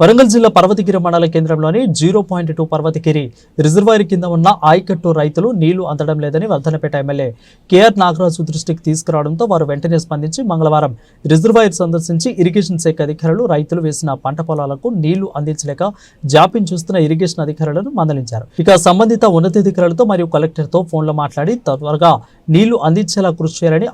వరంగల్ జిల్లా పర్వతగిరి మండల కేంద్రంలోని zero point two Parvathagiri reservoir కింద ఉన్న ఆయకట్టు రైతులు నీళ్ళు అందడం లేదని వర్ధనపేట ఎమ్మెల్యే కేఆర్ నాగరాజు దృష్టికి తీసుకురావడంతో వారు వెంటనే స్పందించి మంగళవారం రిజర్వాయర్ సందర్శించి ఇరిగేషన్ శాఖ అధికారులు రైతులు వేసిన పంట పొలాలకు నీళ్ళు అందించలేక జాప్యం చూస్తున్న ఇరిగేషన్ అధికారులను మందలించారు. ఇక సంబంధిత ఉన్నతాధికారులతో మరియు కలెక్టర్తో ఫోన్లో మాట్లాడి త్వరగా నీళ్ళు అందించేలా కృషి చేయాలని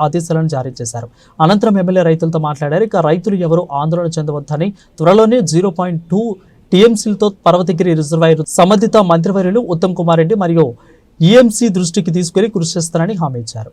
ఆదేశాలను జారీ చేశారు. అనంతరం ఎమ్మెల్యే రైతులతో మాట్లాడారు. ఇక రైతులు ఎవరూ ఆందోళన చెందవద్దని త్వరలోనే జీరో పాయింట్ టూ టీఎంసీలతో పర్వతగిరి రిజర్వాయర్ సంబంధిత మంత్రివర్యులు ఉత్తమ్ కుమార్ రెడ్డి మరియు ఈఎంసీ దృష్టికి తీసుకెళ్ళి కృషి చేస్తారని హామీ ఇచ్చారు.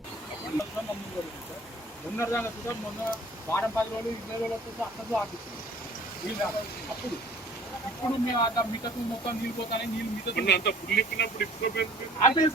ఇప్పుడు మేము మిగతా మొత్తం నీళ్ళు పోతానే నీళ్ళు మిగతా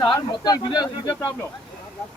సార్ మొత్తం ఇదే ఇదే ప్రాబ్లం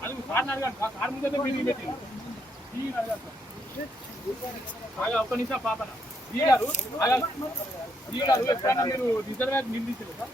అది సార్ అడగాలి సార్ ముందే మీరు పెట్టింది ఒక్క నిమిషం పాపన. ఈ గారు ఎప్పుడైనా మీరు రిజర్వ్ వైపు నిందించారు సార్?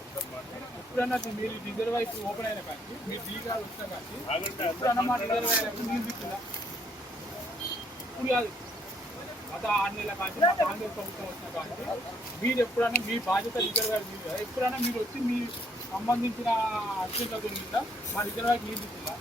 ఎప్పుడైనా మీరు రిజర్వ్ వైపు ఓపెన్ అయిన కానీ మీరు డీ గారు వచ్చిన కానీ ఎప్పుడన్నా మా రిజర్వ్ వైపు నిందించిందా ఇప్పుడు కాదు. గత ఆరు నెలల కాంచి కాంగ్రెస్ ప్రభుత్వం వచ్చిన కానీ మీరు ఎప్పుడైనా మీ బాధ్యత రిజర్వ్ వైపు నిందా ఎప్పుడైనా మీరు వచ్చి మీ సంబంధించిన అత్యంత మీద మా రిజర్వ్ వైపు నిందించిందా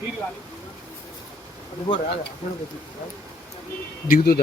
మీరు కాదు. దిగుతుంది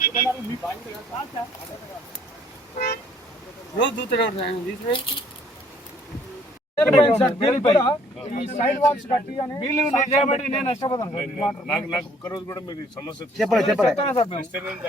ఎప్పుడైనా మీ బాధ్యత కాదు. రోజు చూస్తున్నాడు ఆయన తీసుకురా వీళ్ళు నిజాబట్టి నేను నష్టపోతాను సార్. నాకు కూడా మీరు సమస్య చెప్పలే చెప్పలే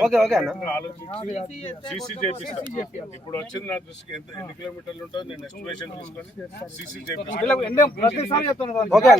ఓకే, ఓకే అన్న. ఆలోచించి సీసీ చేపిస్తా. ఇప్పుడు వచ్చింది నా దృష్టికి ఎంత ఎన్ని కిలోమీటర్లు ఉంటుందో నేను ఎస్టిమేషన్ తీసుకొని సీసీ చేపిస్తాను సార్. ఓకే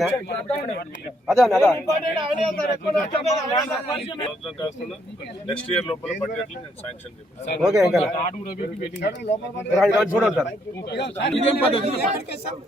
నెక్స్ట్ ఇయర్ లోపల బడ్జెట్ నేను శాంక్షన్ చేపిస్తాను ఓకే ఇంకా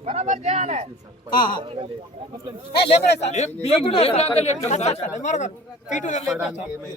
రాడు రవి వెయిటింగ్. చూడండి సార్ ఇదేం పద్ధతి? ఏ బియ్యం లేకుండా అంతా లేకుండా సార్.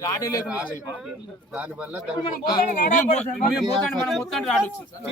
రాడే లేకుండా మేము పోతాం- మేము పోతాం మనం మొత్తం రాడు వచ్చింది సార్.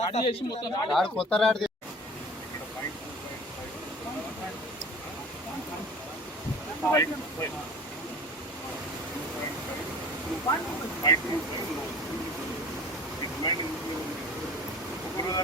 రాడి చేసి మొత్తం రాడు కొత్త రాడు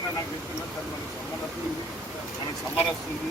నాకు చెప్తున్నా సార్ మనకి సమ్మర్ వస్తుంది మనకి సమ్మర్ వస్తుంది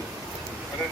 సరే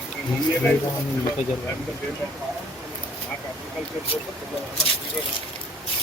నాకు అగ్రికల్చర్ కోసం తెలియదు జీరో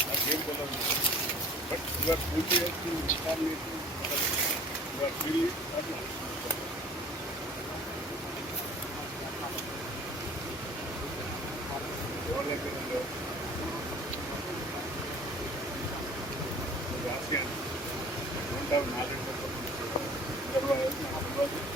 నాకేం తెలియదు. బట్ పూర్తి ఇన్ఫార్మేషన్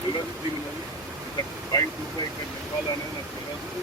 తెలియదు దీనిలో ఇక్కడ పాయింట్ టూ ఇక్కడ నిలవాలనేది నాకు తెలియదు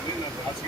అని నాకు రాసి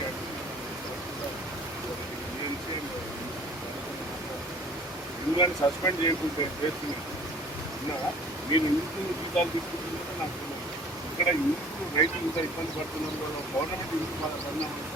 ఇందులో సస్పెండ్ చేయకుంటే చేస్తున్నాను మీరు ఇంట్లో జీతాలు తీసుకుంటున్నారో నాకు తెలియదు ఇక్కడ ఇంట్లో రైతులు ఇంత ఇబ్బంది పడుతున్నారు గవర్నమెంట్ ఇంటి పరిణామం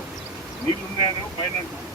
నీళ్ళు ఉన్నాయనే పైన అంటున్నాను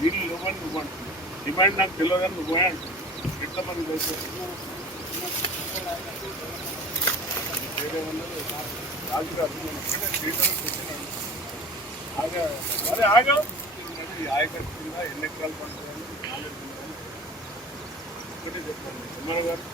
నీళ్ళు ఇవ్వని నువ్వు అంటున్నావు డిమాండ్ నాకు తెలియదని నువ్వే అంటున్నావు ఎట్లా మరి వేరే ఎన్ని ఎకరాలు పండుగలు ఒకటే చెప్పండి కుమార్ గారు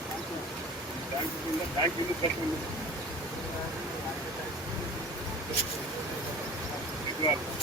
ట్యాంక్ కింద ట్యాంక్ ఇల్లు కట్టింది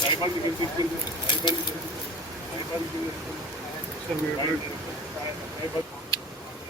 రైబందికి ఎంత ఇచ్చింది రైబందికి రైబందికి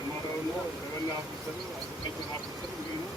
ఎంఆర్ఓలు రెవెన్యూ ఆఫీసర్ అగ్రికల్చర్ ఆఫీసర్ మేము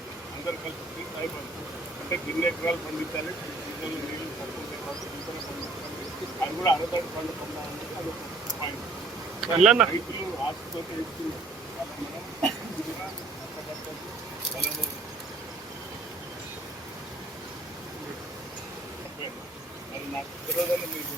అందరు కలిసి రైబంది అంటే గిన్నె ఎకరాలు పండించాలి సీజన్లో నీళ్ళు తక్కువ తర్వాత పండించాలి అది కూడా అరతడి పంట పొందాలంటే అది ఒక పాయింట్ రైతులు ఆశతో ఇస్తున్నారు. మరి నాకు ఇతరులలో మీరు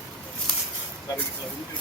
సరే ఇట్లా ఉంది.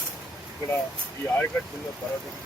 ఇక్కడ ఈ ఆయకట్టు కింద పర్వతం.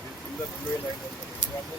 ఈ కింద రెండు వేల ఐదు వందల ఎకరాలు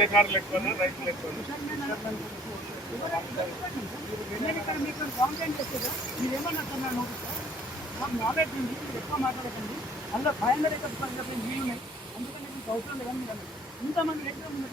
మత్స్యకారులు ఎక్కువనా రైతులు ఎక్కువనా. నేను ఇక్కడ మీకు కాంప్లైంట్ చేసేదా? మీరేమన్నా సార్? మాకు నాలెడ్జ్ ఉంది మీరు ఎక్కువ మాట్లాడకండి. అందులో ఫైవ్ హండ్రెడ్ ఎకర్స్ పని నీళ్ళు ఉన్నాయి. అందుకని మీకు అవసరం లేదని మీరు అన్నారు ఇంతమంది రైతులు ఉంది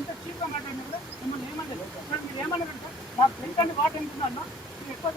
ఇంత చీప్గా మాట్లాడినా కూడా మిమ్మల్ని ఏమన్నారు సార్ మీరు ఏమన్నారు సార్? ఫ్రెండ్ అని మీరు ఎక్కువ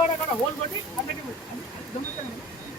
చేస్తున్నా వాటితో మీకు ఇక్కడ ఇదే సార్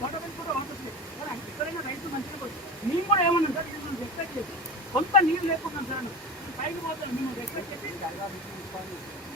నేను నేను. సరే, నేను ఎక్కడైనా రైతు మంచిగా నేను కూడా ఏమన్నా సార్ ఇది మేము చేసి కొంత నీళ్ళు లేకుండా సార్ నేను పైకి పోతాను మేము చేసి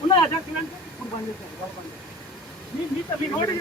ఉన్నదా సార్ చూడండి ఇప్పుడు బంద్ చేశారు. మీ నోటి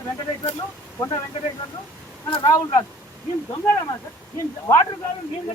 వెంకటేశ్వర్లు కొండ వెంకటేశ్వర్లు మన రాహుల్ రాజు. మేము దొంగలమా సార్? మేము వాటర్ కాదు మేము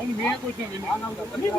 కోపం పోతుంది అవును మీరే కూర్చోండి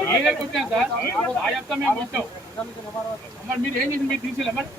మీరే కూర్చోండి సార్ ఆ యొక్క మేము వచ్చాం మరి మీరు ఏం చేసింది మీరు తీసేలే మరి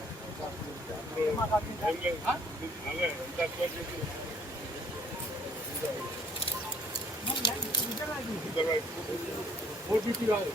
ఓటీపీ కాదు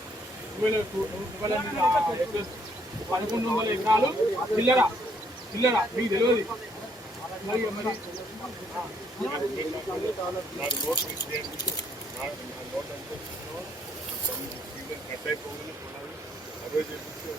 పదకొండు వందల ఎకరాలు చిల్లర చిల్లర మీకు తెలియదు మరి మరి నాకు నోట్ ఇచ్చేయండి నాకు నా నోట్ అంటే సీజన్ కట్ అయిపోగానే కొనాలి అరవై చేపించి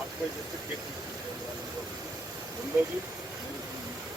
ఆక్యుపై చేసి కేసు తీసుకుంటాను రెండోది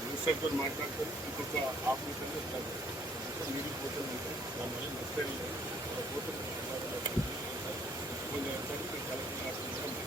మినిస్టర్తో మాట్లాడుతాను ఇంకొక ఆఫీసర్ ఇస్తాను నీళ్ళు పోతుందంటే దానివల్ల నష్టం లేదు అలా పోతుంది కొంచెం కలెక్టర్ ఆఫీసర్తో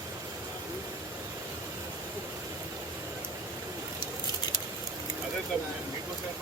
అదే సార్ నేను మీకోసం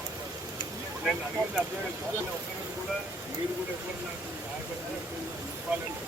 నేను అడిగింది అర్థం చేసుకుని ఒక్కరోజు కూడా మీరు కూడా ఎవరు నాకు నాయకత్వం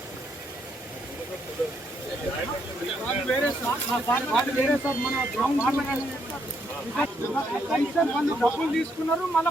డబ్బులు తీసుకున్నారు మళ్ళీ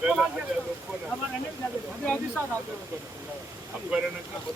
అది అది సార్ అది.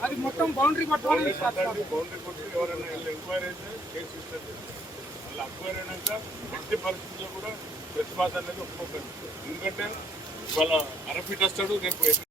అది మొత్తం బౌండరీ కొట్టుకోవాలి సార్. బౌండరీ కొట్టి ఎవరైనా వెళ్ళి ఎంక్వైరీ అయితే కేసు ఇస్తారు మళ్ళీ అక్వైర్ అయినాక ఎట్టి పరిస్థితుల్లో కూడా ప్రతిపాదన అనేది ఒప్పుకోకండి. ఎందుకంటే వాళ్ళ అరఫీట్ వస్తాడు రేపు